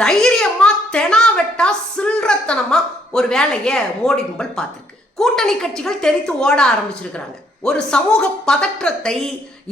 தைரியமா தெனாவெட்டா சில்லறத்தனமா ஒரு வேலையை மோடி கும்பல் பார்த்துருக்கு. கூட்டணி கட்சிகள் தெரித்து ஓட ஆரம்பிச்சிருக்கிறாங்க. ஒரு சமூக பதற்றத்தை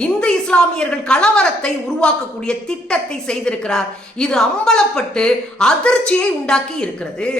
இந்து இஸ்லாமியர்கள் கலவரத்தை உருவாக்கக்கூடிய திட்டத்தை செய்திருக்கிறார். இது அம்பலப்பட்டு அதிர்ச்சியை உண்டாக்கி இருக்கிறது.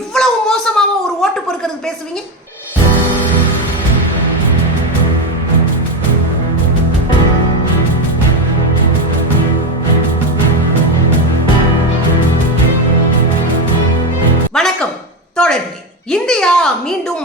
இவ்வளவு மோசமாக ஒரு ஓட்டு பொறுக்கிறது பேசுவீங்க?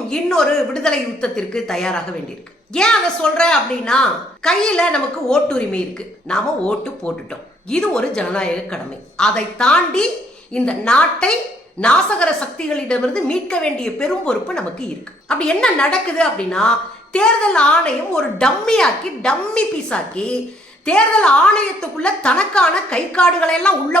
இன்னொரு விடுதலை யுத்தத்திற்கு தயாராக வேண்டியிருக்கு. ஏன் அதை சொல்ற அப்படின்னா கையில நமக்கு ஓட்டுரிமை இருக்கு. நாம ஓட்டு போட்டுட்டோம். இது ஒரு ஜனநாயக கடமை. அதை தாண்டி இந்த நாட்டை நாசகர சக்திகளிடமிருந்து மீட்க வேண்டிய பெரும் பொறுப்பு நமக்கு இருக்கு. அப்படி என்ன நடக்குது அப்படின்னா தேர்தல் ஆணையம் ஒரு டம்மியாக்கி டம்மி பீஸாக்கி தேர்தல் ஆணையத்துக்குள்ள தனக்கான கை காடுகளை எல்லாம் உள்ள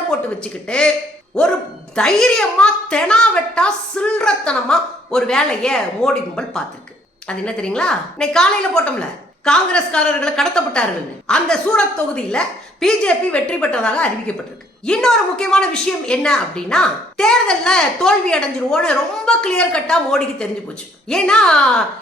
போட்டு வச்சுக்கிட்டு ஒரு தைரியமா தெனாவெட்டா சில்றத்தனமா ஒரு வேலையை மோடி கும்பல் பார்த்திருக்கு. அது என்ன தெரியுங்களா? இன்னைக்கு காலையில போட்டோம்ல. காங்கிரஸ்காரர்களை கடத்தப்பட்டார்கள் அந்த சூரத் தொகுதியில பிஜேபி வெற்றி பெற்றதாக அறிவிக்கப்பட்டிருக்கு. இன்னொரு முக்கியமான விஷயம் என்ன அப்படின்னா தேர்தல்ல தோல்வி அடைஞ்சிருவோன்னு ரொம்ப கிளியர் கட்டா மோடிக்கு தெரிஞ்சு போச்சு. ஏன்னா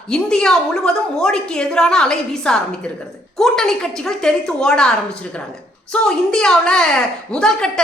இந்தியா முழுவதும் மோடிக்கு எதிரான அலை வீச ஆரம்பித்திருக்கிறது. கூட்டணி கட்சிகள் தெரித்து ஓட ஆரம்பிச்சிருக்கிறாங்க. ஸோ இந்தியாவில் முதல் கட்ட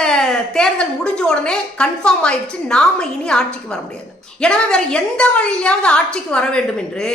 தேர்தல் முடிஞ்ச உடனே கன்ஃபார்ம் ஆயிடுச்சு. நாம் இனி ஆட்சிக்கு வர முடியாது. எனவே வேற எந்த வழியிலாவது ஆட்சிக்கு வர வேண்டும் என்று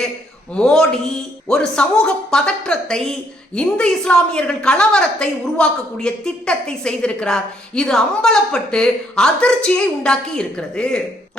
மோடி ஒரு சமூக பதற்றத்தை இந்து இஸ்லாமியர்கள் கலவரத்தை உருவாக்கக்கூடிய திட்டத்தை செய்திருக்கிறார். இது அம்பலப்பட்டு அதிர்ச்சியை உண்டாக்கி இருக்கிறது.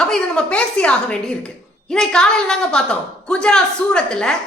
அப்ப இதை நம்ம பேசி ஆக வேண்டி இருக்கு. இன்னைக்கு காலையில் தாங்க பார்த்தோம். குஜராத் சூரத்தில்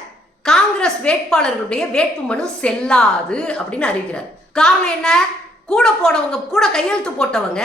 காங்கிரஸ் வேட்பாளர்களுடைய வேட்புமனு செல்லாது அப்படின்னு அறிவிக்கிறார். காரணம் என்ன? கூட போனவங்க கூட கையெழுத்து போட்டவங்க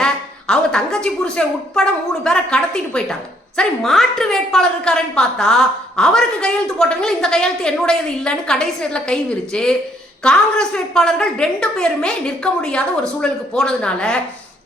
அவங்க தங்கச்சி புருஷன் உட்பட மூணு பேரை கடத்திட்டு போயிட்டாங்க. சரி மாற்று வேட்பாளர் இருக்காருன்னு பார்த்தா அவருக்கு கையெழுத்து போட்டவங்க இந்த கையெழுத்து என்னுடையது இல்லைன்னு கடைசி இடத்துல கை விரிச்சு காங்கிரஸ் வேட்பாளர்கள் ரெண்டு பேருமே நிற்க முடியாத ஒரு சூழலுக்கு போனதுனால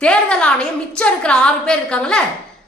தேர்தல் ஆணையம் மிச்சம் இருக்கிற ஆறு பேர் இருக்காங்கல்ல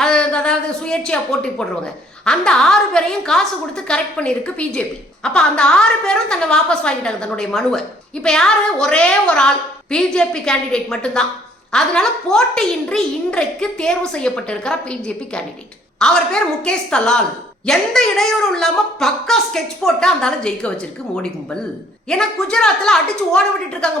அது அதாவது சுயேட்சையா போட்டி போடுறவங்க. அந்த ஆறு பேரையும் காசு கொடுத்து கரெக்ட் பண்ணியிருக்கு பிஜேபி. அப்ப அந்த ஆறு பேரும் தன்னை வாபஸ் வாங்கிட்டாங்க தன்னுடைய மனுவை. இப்ப யாரு? ஒரே ஒரு ஆள். பிஜேபி கேண்டிடேட் மட்டும்தான். அதனால போட்டியின்றி இன்றைக்கு தேர்வு செய்யப்பட்டிருக்கிற பிஜேபி கேண்டிடேட் அவர் பேர் முகேஷ் தலால். எந்த இடையூறும் இல்லாம பக்கா ஸ்கெட்ச் போட்டு அந்த ஆளை ஜெயிக்க வச்சிருக்கு மோடி கும்பல். ஏன்னா குஜராத்ல அடிச்சு ஓட விட்டுட்டு இருக்காங்க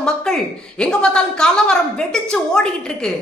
மக்கள். எங்க பார்த்தாலும் கலவரம் வெடிச்சு ஓடிக்கிட்டு இருக்கு.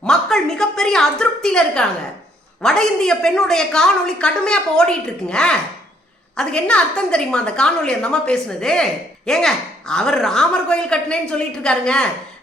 மக்கள் மிகப்பெரிய அதிருப்தியில இருக்காங்க. வட இந்திய பெண்ணுடைய காணொளி கடுமையா இப்ப ஓடிட்டு இருக்குங்க. அதுக்கு என்ன அர்த்தம் தெரியுமா? அந்த காணொளி அந்த அம்மா பேசுனது. ஏங்க அவர் ராமர் கோயில் கட்டினேன்னு சொல்லிட்டு இருக்காருங்க.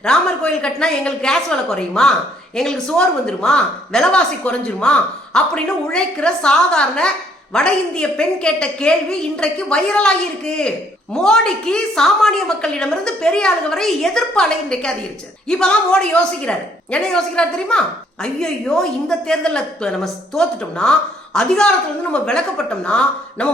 ராமர் கோயில் கட்டினா எங்களுக்கு கேஸ் விலை குறையுமா? எங்களுக்கு சோறு வந்துருமா? விலைவாசி குறைஞ்சிருமா? அப்படின்னு உழைக்கிற சாதாரண வட இந்திய பெண் கேட்ட கேள்வி இன்றைக்கு வைரலாகி இருக்கு. மோடிக்கு சாமானிய மக்களிடமிருந்து பெரிய ஆளுங்க வரை எதிர்ப்பு அலை இன்றைக்கு அதிகரிச்சு இப்பதான் மோடி யோசிக்கிறாரு. என்ன யோசிக்கிறார் தெரியுமா? ஐயோ இந்த தேர்தலில் நம்ம தோத்துட்டோம்னா அதிகாரத்துல இருந்து நம்ம விளக்கப்பட்டோம்னா நம்ம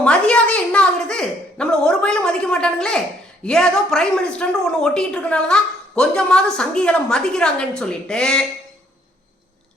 மரியாதை என்ன ஆகுறது? நம்மள ஒரு பயிலும் மதிக்க மாட்டானுங்களே. ஏதோ பிரைம் மினிஸ்டர்னு ஒன்று ஒட்டிக்கிட்டு இருக்கனால தான் கொஞ்சமாவது சங்கிகளை மதிக்கிறாங்கன்னு சொல்லிட்டு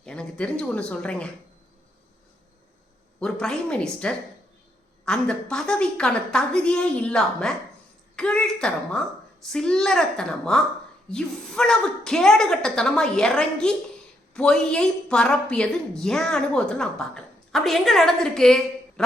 எனக்கு தெரிஞ்சு ஒன்று சொல்கிறேங்க ஒரு பிரைம் மினிஸ்டர் அந்த பதவிக்கான தகுதியே இல்லாமல் கீழ்த்தரமாக சில்லறத்தனமாக இவ்வளவு கேடுகட்டத்தனமாக இறங்கி பொய்யை பரப்பியது என் அனுபவத்தில் நான் பார்க்கல. அப்படி எங்கே நடந்திருக்கு?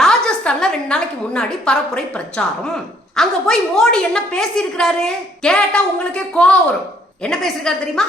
ராஜஸ்தானில் ரெண்டு நாளைக்கு முன்னாடி பரப்புரை பிரச்சாரம். அங்க போய் மோடி என்ன பேசியிருக்கிறாரு? கேட்டா உங்களுக்கே கோவம் வரும். என்ன பேசியிருக்காரு தெரியுமா?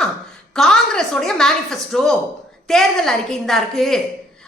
காங்கிரஸோடைய மேனிஃபெஸ்டோ தேர்தல் அறிக்கை இந்தா இருக்கு.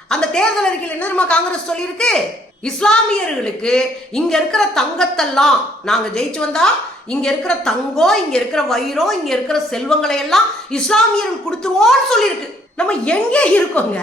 அந்த தேர்தல் அறிக்கையில் என்ன தெரியுமா காங்கிரஸ் சொல்லியிருக்கு? இஸ்லாமியர்களுக்கு இங்க இருக்கிற தங்கத்தெல்லாம் நாங்க ஜெயிச்சு வந்தா இங்க இருக்கிற தங்கம் இங்க இருக்கிற வைரம் இங்க இருக்கிற செல்வங்களை எல்லாம் இஸ்லாமியர்கள் கொடுத்துருவோம்னு சொல்லியிருக்கு. நம்ம எங்கே இருக்கோங்க?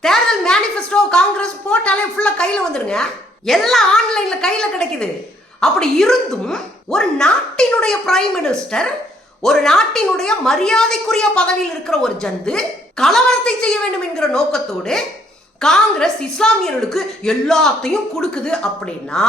தேர்தல் மேனிஃபெஸ்டோ காங்கிரஸ் போட்டாலே ஃபுல்லா கையில வந்துருங்க. எல்லாம் ஆன்லைன்ல கையில கிடைக்குது. அப்படி இருந்தும் ஒரு நாட்டினுடைய பிரைம் மினிஸ்டர் ஒரு நாட்டினுடைய மரியாதைக்குரிய பதவியில் இருக்கிற ஒரு ஜந்து கலவரத்தை செய்ய வேண்டும் என்கிற நோக்கத்தோடு காங்கிரஸ் இஸ்லாமியர்களுக்கு எல்லாத்தையும் கொடுக்குது அப்படின்னா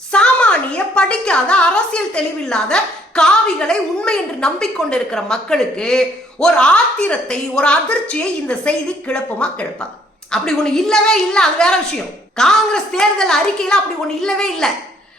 சாமானிய படிக்காத அரசியல் தெளிவில்லாத காவிகளை உண்மை என்று நம்பிக்கொண்டிருக்கிற மக்களுக்கு ஒரு ஆத்திரத்தை ஒரு அதிர்ச்சியை இந்த செய்தி கிளப்புமா கிளப்பாங்க அப்படி ஒண்ணு இல்லவே இல்லை அது வேற விஷயம். காங்கிரஸ் தேர்தல் அறிக்கையில அப்படி ஒண்ணு இல்லவே இல்லை.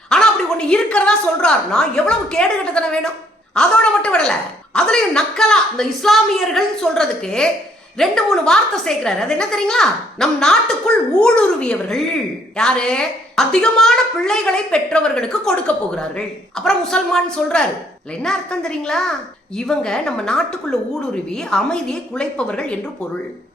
ஆனா அப்படி ஒண்ணு இருக்கிறதா சொல்றாருன்னா எவ்வளவு கேடு கட்டத்தனம் வேணும்? அதோட மட்டும் விடல. அதுலயும் நக்கலா இந்த இஸ்லாமியர்கள் சொல்றதுக்கு ரெண்டு மூணு வார்த்தை சேர்க்கிறாரு. அது என்ன தெரியுங்களா? நம் நாட்டுக்குள் ஊடுருவியவர்கள். யாரு? அதிகமான பிள்ளைகளை பெற்றவர்களுக்கு கொடுக்க போகிறார்கள். அப்புறம் முசல்மான் சொல்றாரு. என்ன அர்த்தம் தெரியுங்களா? இவங்க நம்ம நாட்டுக்குள்ள ஊடுருவி அமைதியை குலைப்பவர்கள் என்று பொருள்.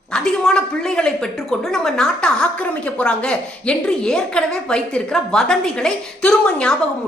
அதிகமான பிள்ளைகளை பெற்றுக்கொண்டு நம்ம நாட்டை ஆக்கிரமிக்க போறாங்க என்று ஏற்கனவே வைத்திருக்கிற வதந்திகளை திரும்ப ஞாபகம்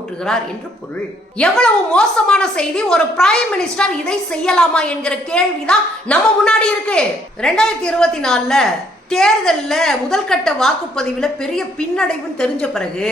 என்று பொருள். எவ்வளவு மோசமான செய்தி ஒரு பிரைம் மினிஸ்டர் இதை செய்யலாமா என்கிற கேள்விதான் நம்ம முன்னாடி இருக்கு. ரெண்டாயிரத்தி இருபத்தி நாலுல தேர்தலில் முதல் கட்ட பெரிய பின்னடைவுன்னு தெரிஞ்ச பிறகு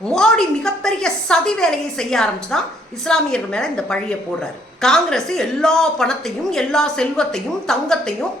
மோடி மிகப்பெரிய சதி வேலையை செய்ய ஆரம்பிச்சுதான் இஸ்லாமியர்கள் மேல இந்த பழிய போடுறாரு. காங்கிரஸ் எல்லா பணத்தையும் எல்லா செல்வத்தையும் தங்கத்தையும்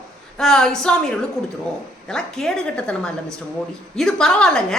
இஸ்லாமியர்களுக்கு கொடுத்துரும். இதெல்லாம் கேடு கட்டத்தனமா இல்ல மிஸ்டர் மோடி. இது பரவாயில்லைங்க.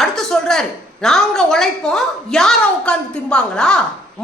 அடுத்து சொல்றாரு நாங்க உழைப்போம் யாரா உட்காந்து திம்பாங்களா?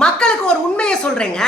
மக்களுக்கு ஒரு உண்மையை சொல்றேங்க.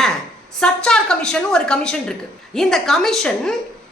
சச்சார் கமிஷன் ஒரு கமிஷன் இருக்கு. இந்த கமிஷன்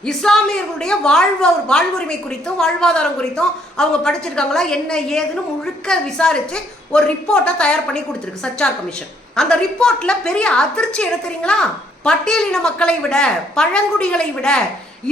இஸ்லாமியர்களுடைய வாழ்வ வாழ்வுரிமை குறித்தும் வாழ்வாதாரம் குறித்தும் அவங்க படிச்சிருக்காங்களா என்ன ஏதுன்னு முழுக்க விசாரிச்சு ஒரு ரிப்போர்ட்டை தயார் பண்ணி கொடுத்துருக்கு சச்சார் கமிஷன். அந்த ரிப்போர்ட்ல பெரிய அதிர்ச்சி எடுத்துறீங்களா பட்டியலின மக்களை விட பழங்குடிகளை விட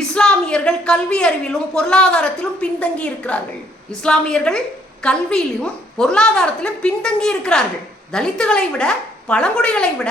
இஸ்லாமியர்கள் கல்வி அறிவிலும் பொருளாதாரத்திலும் பின்தங்கி இருக்கிறார்கள். இஸ்லாமியர்கள் கல்வியிலும் பொருளாதாரத்திலும் பின்தங்கி இருக்கிறார்கள். தலித்துகளை விட பழங்குடிகளை விட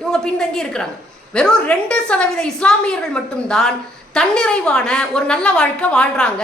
இவங்க பின்தங்கி இருக்கிறாங்க. வெறும் ரெண்டு சதவீத இஸ்லாமியர்கள் மட்டும்தான் தன்னிறைவான ஒரு நல்ல வாழ்க்கை வாழ்றாங்க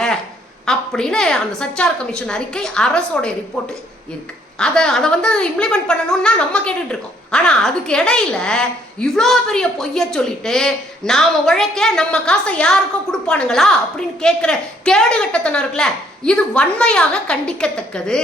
அப்படின்னு அந்த சச்சார் கமிஷன் அறிக்கை அரசோடைய ரிப்போர்ட்டு இருக்கு. அதை அதை வந்து இம்ப்ளிமெண்ட் பண்ணணும்னா நம்ம கேட்டுட்டு இருக்கோம். ஆனால் அதுக்கு இடையில இவ்வளோ பெரிய பொய்ய சொல்லிட்டு நாம உழைக்க நம்ம காசை யாருக்கும் கொடுப்பானுங்களா அப்படின்னு கேட்கிற கேடுகட்டத்தனம் இருக்குல்ல இது வன்மையாக கண்டிக்கத்தக்கது.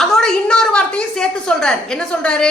அதோட இன்னொரு வார்த்தையும் சேர்த்து சொல்றாரு. என்ன சொல்றாரு?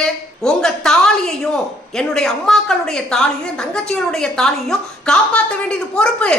உங்க தாலியையும் என்னுடைய அம்மாக்களுடைய தாலியும் தங்கச்சிகளுடைய தாலியையும் காப்பாற்ற வேண்டியது பொறுப்பு.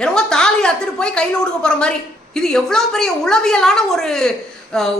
என்னவோ தாலி அத்துட்டு போய் கையில் கொடுக்க போற மாதிரி. இது எவ்வளவு பெரிய உளவியலான ஒரு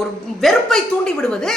ஒரு வெறுப்பை தூண்டி விடுவது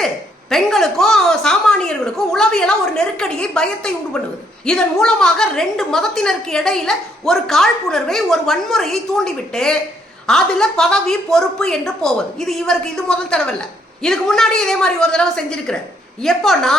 பெண்களுக்கும் சாமானியர்களுக்கும் உளவியலாம் ஒரு நெருக்கடியை பயத்தை உண்டு பண்ணுவது. இதன் மூலமாக ரெண்டு மதத்தினருக்கு இடையில ஒரு காழ்ப்புணர்வை ஒரு வன்முறையை தூண்டிவிட்டு அதுல பதவி பொறுப்பு என்று போவது. இது இவருக்கு இது முதல் தடவை இல்லை இதுக்கு முன்னாடி இதே மாதிரி ஒரு தடவை செஞ்சிருக்கிறார் எப்போன்னா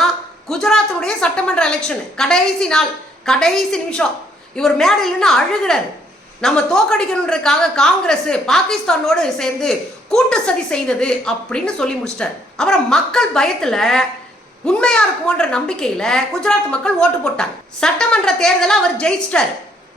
குஜராத்தினுடைய சட்டமன்ற எலெக்ஷன் கடைசி நாள் கடைசி நிமிஷம். இவர் மேடையில் அழுகிறாரு. நம்ம தோக்கடிக்கணுன்றதுக்காக காங்கிரஸ் பாகிஸ்தானோடு சேர்ந்து கூட்டு சதி செய்தது அப்படின்னு சொல்லி முடிச்சிட்டார். அப்புறம் மக்கள் பயத்துல உண்மையா இருக்குமோன்ற நம்பிக்கையில குஜராத் மக்கள் ஓட்டு போட்டாங்க. சட்டமன்ற தேர்தல அவர் ஜெயிச்சிட்டார்.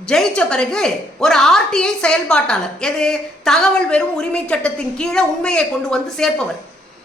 ஜெயிச்ச பிறகு ஒரு ஆர்டிஐ செயல்பாட்டாளர் எது? தகவல் வெறும் உரிமை சட்டத்தின் கீழே உண்மையை கொண்டு வந்து சேர்ப்பவர்.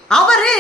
அவரு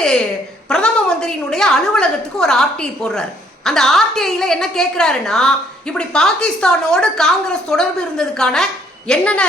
பிரதம மந்திரியினுடைய அலுவலகத்துக்கு ஒரு ஆர்டிஐ போடுறாரு. அந்த ஆர்டிஐல என்ன கேட்குறாருன்னா இப்படி பாகிஸ்தானோடு காங்கிரஸ் தொடர்பு இருந்ததுக்கான என்னென்ன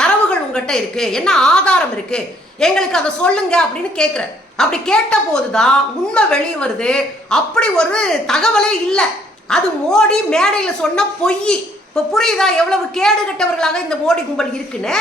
தரவுகள் உங்ககிட்ட இருக்கு? என்ன ஆதாரம் இருக்கு? எங்களுக்கு அதை சொல்லுங்க அப்படின்னு கேட்குற அப்படி கேட்ட போது தான் உண்மை வெளியே வருது. அப்படி ஒரு தகவலே இல்லை. அது மோடி மேடையில் சொன்ன பொய். இப்போ புரியுதா? எவ்வளவு கேடு கட்டவர்களாக இந்த மோடி கும்பல் இருக்குன்னு?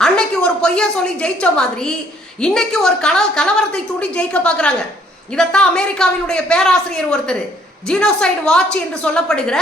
அன்னைக்கு ஒரு பொய்ய சொல்லி ஜெயிச்ச மாதிரி இன்னைக்கு ஒரு கல கலவரத்தை தூண்டி ஜெயிக்க பார்க்குறாங்க இதைத்தான் அமெரிக்காவினுடைய பேராசிரியர் ஒருத்தர் ஜீனோசைடு வாட்ச் என்று சொல்லப்படுகிற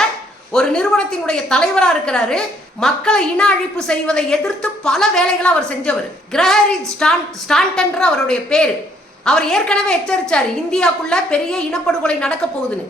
ஒரு நிறுவனத்தினுடைய தலைவரா இருக்கிறாரு. மக்களை இன அழிப்பு செய்வதை எதிர்த்து பல வேலைகளை அவர் செஞ்சவர். கிரஹரி ஸ்டான் ஸ்டான்டன்ற அவருடைய பேர். அவர் ஏற்கனவே எச்சரிச்சார் இந்தியாக்குள்ள பெரிய இனப்படுகொலை நடக்க போகுதுன்னு.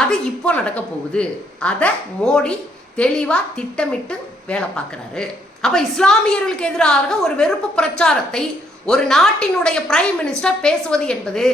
அது இப்போ நடக்க போகுது. அதை மோடி தெளிவா திட்டமிட்டு வேலை பார்க்குறாரு. அப்ப இஸ்லாமியர்களுக்கு எதிராக ஒரு வெறுப்பு பிரச்சாரத்தை ஒரு நாட்டினுடைய பிரைம் மினிஸ்டர் பேசுவது என்பது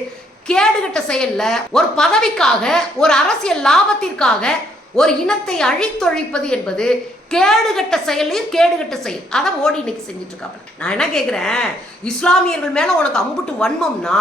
கேடுகட்ட செயல்ல ஒரு பதவிக்காக ஒரு அரசியல் லாபத்திற்காக ஒரு இனத்தை அழித்தொழிப்பது என்பது கேடுகட்ட செயலையும் கேடுகட்ட செயல். அதை ஓடி இன்னைக்கு செஞ்சுட்டு இருக்காங்க நான் என்ன கேட்குறேன் இஸ்லாமியர்கள் மேல உனக்கு அம்புட்டு வன்மம்னா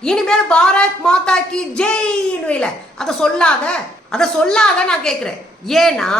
இனிமேல் பாரத் மாதா கி ஜெயின்னு வைல அதை சொல்லாத. அதை சொல்லாத நான் கேட்குறேன் ஏன்னா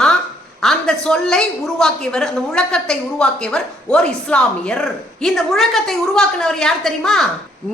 அந்த சொல்லை உருவாக்கியவர் அந்த முழக்கத்தை உருவாக்கியவர் ஒரு இஸ்லாமியர். இந்த முழக்கத்தை உருவாக்குனவர் யார் தெரியுமா?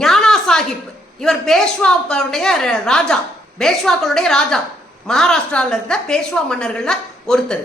ஞானா சாஹிப். இவர் பேஷ்வாவுடைய ராஜா பேஷ்வாக்களுடைய ராஜா. மகாராஷ்டிராவில் இருந்த பேஷ்வா மன்னர்களில் ஒருத்தர்.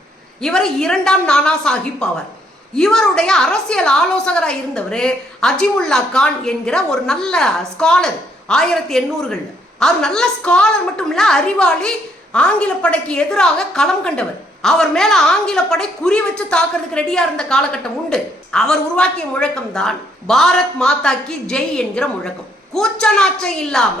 இவர் இரண்டாம் நானா சாஹிப் ஆவார். இவருடைய அரசியல் ஆலோசகராக இருந்தவர் அஜிமுல்லா கான் என்கிற ஒரு நல்ல ஸ்காலர் ஆயிரத்தி எண்ணூறுகளில். அவர் நல்ல ஸ்காலர் மட்டும் இல்லை அறிவாளி ஆங்கில படைக்கு எதிராக களம் கண்டவர். அவர் மேல ஆங்கில படை குறி வச்சு தாக்குறதுக்கு ரெடியா இருந்த காலகட்டம் உண்டு. அவர் உருவாக்கிய முழக்கம் தான் பாரத் மாதா கி ஜெய் என்கிற முழக்கம். கூச்ச நாச்சம் இல்லாம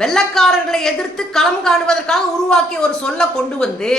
வெள்ளக்காரர்களை எதிர்த்து களம் காணுவதற்காக உருவாக்கிய ஒரு சொல்ல கொண்டு வந்து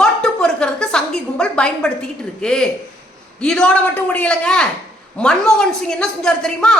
ஓட்டு பொறுக்கிறதுக்கு சங்கி கும்பல் பயன்படுத்திக்கிட்டு இருக்கு. இதோட மட்டும் முடியலைங்க. மன்மோகன் சிங் என்ன செஞ்சார் தெரியுமா?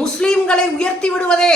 முஸ்லீம்களை உயர்த்தி விடுவதே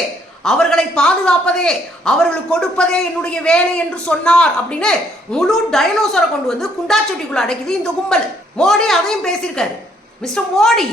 அவர்களை பாதுகாப்பதே அவர்களுக்கு கொடுப்பதே என்னுடைய வேலை என்று சொன்னார் அப்படின்னு முழு டைனோசரை கொண்டு வந்து குண்டாச்சட்டிக்குள்ள அடைக்குது இந்த கும்பல். மோடி அதையும் பேசியிருக்காரு. மிஸ்டர் மோடி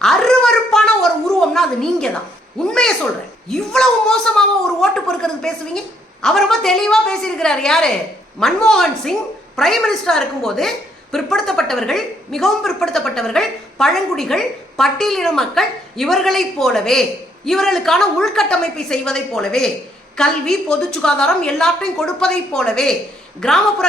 அருவருப்பான ஒரு உருவம்னா அது நீங்க தான் உண்மையை சொல்றேன். இவ்வளவு மோசமாவா ஒரு ஓட்டு பொறுக்கிறது பேசுவீங்க? அவர் ரொம்ப தெளிவா பேசியிருக்கிறார் யாரு? மன்மோகன் சிங் பிரைம் மினிஸ்டரா இருக்கும்போது பிற்படுத்தப்பட்டவர்கள் மிகவும் பிற்படுத்தப்பட்டவர்கள் பழங்குடிகள் பட்டியலின மக்கள் இவர்களைப் போலவே இவர்களுக்கான உள்கட்டமைப்பை செய்வதைப் போலவே கல்வி பொது சுகாதாரம் எல்லாத்தையும் கொடுப்பதைப் போலவே கிராமப்புற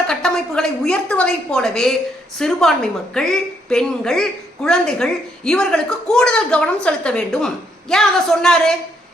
கட்டமைப்புகளை உயர்த்துவதைப் போலவே சிறுபான்மை மக்கள் பெண்கள் குழந்தைகள் இவர்களுக்கு கூடுதல் கவனம் செலுத்த வேண்டும். ஏன் அதை சொன்னாரு?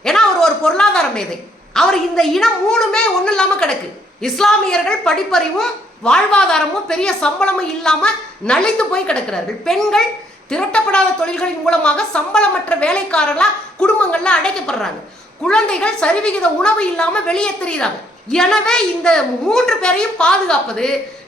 ஏன்னா அவர் ஒரு பொருளாதார மேதை அவர் இந்த இனம் மூணுமே ஒன்றும் இல்லாமல் கிடக்கு. இஸ்லாமியர்கள் படிப்பறிவும் வாழ்வாதாரமும் பெரிய சம்பளமும் இல்லாம நலிந்து போய் கிடக்கிறார்கள். பெண்கள் திரட்டப்படாத தொழில்களின் மூலமாக சம்பளமற்ற வேலைக்காரர்களா குடும்பங்கள்ல அடைக்கப்படுறாங்க. குழந்தைகள் சரிவிகித உணவு இல்லாம வெளியே தெரியுறாங்க. எனவே இந்த மூன்று பேரையும் பாதுகாப்பது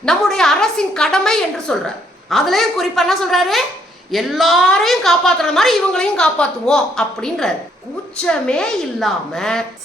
நம்முடைய அரசின் கடமை என்று சொல்றார். அதுலயும் குறிப்பா என்ன சொல்றாரு? எல்லாரையும் காப்பாத்துற மாதிரி இவங்களையும் காப்பாத்துவோம் அப்படின்றாரு. கூச்சமே இல்லாம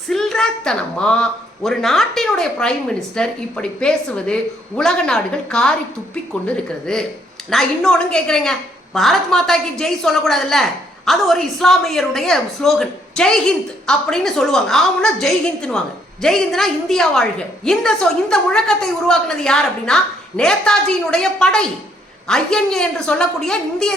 சில்றத்தனமா ஒரு நாட்டினுடைய பிரைம் மினிஸ்டர் இப்படி பேசுவது உலக நாடுகள் காரி துப்பி கொண்டு இருக்கிறது. நான் இன்னொன்னு கேக்குறேங்க. பாரத் மாதாக்கு ஜெய் சொல்லக்கூடாதுல்ல? அது ஒரு இஸ்லாமியருடைய ஸ்லோகன் ஜெய் ஹிந்த் அப்படின்னு சொல்லுவாங்க. ஆமுன்னா ஜெய் ஹிந்த்னுவாங்க ஜெய் ஹிந்த்னா இந்தியா வாழ்க. இந்த இந்த முழக்கத்தை உருவாக்குனது யார் அப்படின்னா நேதாஜியினுடைய படை. ஐஎன்ஏ என்று சொல்லக்கூடிய இந்திய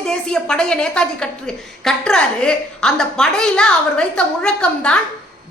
தேசிய படையை நேதாஜி கற்று கற்றாரு. அந்த படையில் அவர் வைத்த முழக்கம் தான்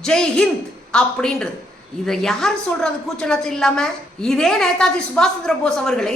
ஜெய் ஹிந்த் அப்படின்றது. இதை யார் சொல்றது கூச்சலத்து இல்லாம? இதே நேதாஜி சுபாஷ் சந்திர போஸ் அவர்களை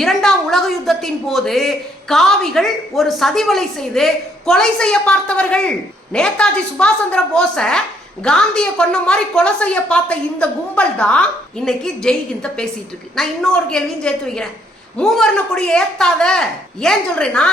இரண்டாம் உலக யுத்தத்தின் போது காவிகள் ஒரு சதிவலை செய்து கொலை செய்ய பார்த்தவர்கள். நேதாஜி சுபாஷ் சந்திர போஸ காந்திய கொன்ன மாதிரி கொலை செய்ய பார்த்த இந்த கும்பல் தான் இன்னைக்கு ஜெய்ஹிந்த பேசிட்டு இருக்கு. நான் இன்னொரு கேள்வியும் சேர்த்து வைக்கிறேன். மூவர்ண கொடியை ஏத்தாத. ஏன் சொல்றேன்னா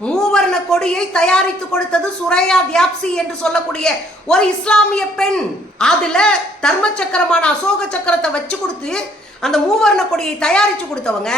மூவர்ண கொடியை தயாரித்து கொடுத்தது சுரையா தியாப்சி என்று சொல்லக்கூடிய ஒரு இஸ்லாமிய பெண். அதுல தர்ம சக்கரமான அசோக சக்கரத்தை வச்சு கொடுத்து அந்த மூவர்ண கொடியை தயாரிச்சு கொடுத்தவங்க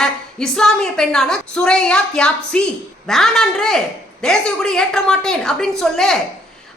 இஸ்லாமிய பெண்ணான சுரேயா தியாப்சி வேணான்று தேசிய கொடி ஏற்ற மாட்டேன் அப்படின்னு சொல்லு.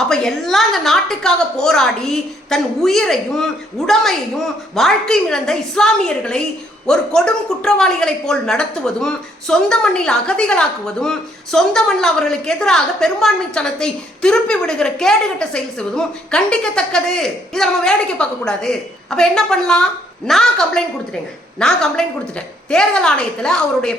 அப்ப எல்லாம் அந்த நாட்டுக்காக போராடி தன் உயிரையும் உடமையையும் வாழ்க்கை இழந்த இஸ்லாமியர்களை ஒரு கொடும் குற்றவாளிகளைப் போல் நடத்துவதும் சொந்த மண்ணில் அகதிகளாக்குவதும் சொந்த மண்ணில் அவர்களுக்கு எதிராக பெரும்பான்மை சனத்தை திருப்பி விடுகிற கேடுகட்ட செயல் செய்வதும் கண்டிக்கத்தக்கது. இதை நம்ம வேடிக்கை பார்க்க கூடாது. அப்ப என்ன பண்ணலாம்? நான் கம்ப்ளைண்ட் கொடுத்துட்டேங்க. நான் கம்ப்ளைண்ட் கொடுத்துட்டேன். தேர்தல் ஆணையத்தில் அவருடைய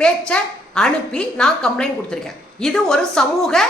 பேச்சை அனுப்பி நான் கம்ப்ளைண்ட் கொடுத்துருக்கேன். இது ஒரு சமூக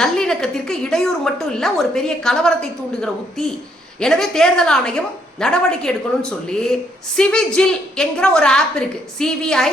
நல்லிணக்கத்திற்கு இடையூறு மட்டும் இல்லை ஒரு பெரிய கலவரத்தை தூண்டுகிற உத்தி. எனவே தேர்தல் ஆணையம் நடவடிக்கை எடுக்கணும்னு சொல்லி சிவிஜில் என்கிற ஒரு ஆப் இருக்கு. CVI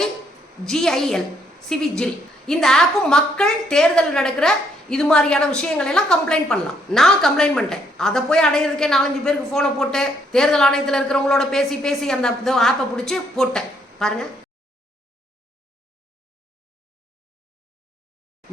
GIL cVIGIL. இந்த ஆப்பு மக்கள் தேர்தல் நடக்கிற இது மாதிரியான விஷயங்கள் எல்லாம் கம்ப்ளைண்ட் பண்ணலாம். நான் கம்ப்ளைண்ட் பண்ணிட்டேன். அதை போய் அடையிறதுக்கே நாலஞ்சு பேருக்கு போனை போட்டு தேர்தல் ஆணையத்தில் இருக்கிறவங்களோட பேசி பேசி அந்த ஆப்பை பிடிச்சி போட்டேன். பாருங்க.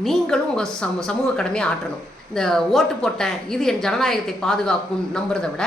நீங்களும் உங்க சம சமூக கடமையை ஆற்றணும். இந்த ஓட்டு போட்டேன் இது என் ஜனநாயகத்தை பாதுகாக்கும் நம்புறதை விட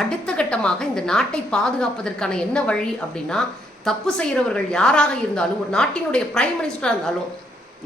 அடுத்த கட்டமாக இந்த நாட்டை பாதுகாப்பதற்கான என்ன வழி அப்படின்னா தப்பு செய்கிறவர்கள் யாராக இருந்தாலும் ஒரு நாட்டினுடைய பிரைம் மினிஸ்டராக இருந்தாலும்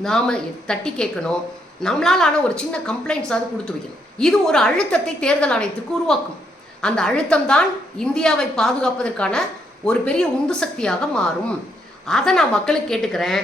நாம் தட்டி கேட்கணும். நம்மளால் ஆன ஒரு சின்ன கம்ப்ளைண்ட்ஸாவது கொடுத்து வைக்கணும். இது ஒரு அழுத்தத்தை தேர்தல் ஆணையத்துக்கு உருவாக்கும். அந்த அழுத்தம் தான் இந்தியாவை பாதுகாப்பதற்கான ஒரு பெரிய உந்து சக்தியாக மாறும். அதை நான் மக்களுக்கு கேட்டுக்கிறேன்.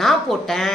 நான் போட்டேன்.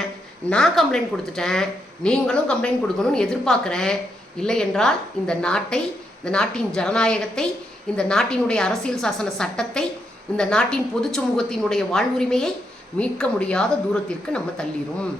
நான் கம்ப்ளைண்ட் கொடுத்துட்டேன். நீங்களும் கம்ப்ளைண்ட் கொடுக்கணும்னு எதிர்பார்க்குறேன். இல்லை என்றால் இந்த நாட்டை இந்த நாட்டின் ஜனநாயகத்தை இந்த நாட்டினுடைய அரசியல் சாசன சட்டத்தை இந்த நாட்டின் பொது சமூகத்தினுடைய வாழ்வுரிமையை மீட்க முடியாத தூரத்திற்கு நம்ம தள்ளிரும்.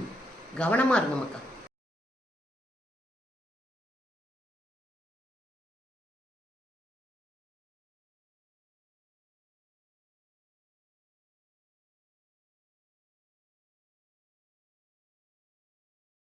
கவனமாக இருங்க மக்கள்.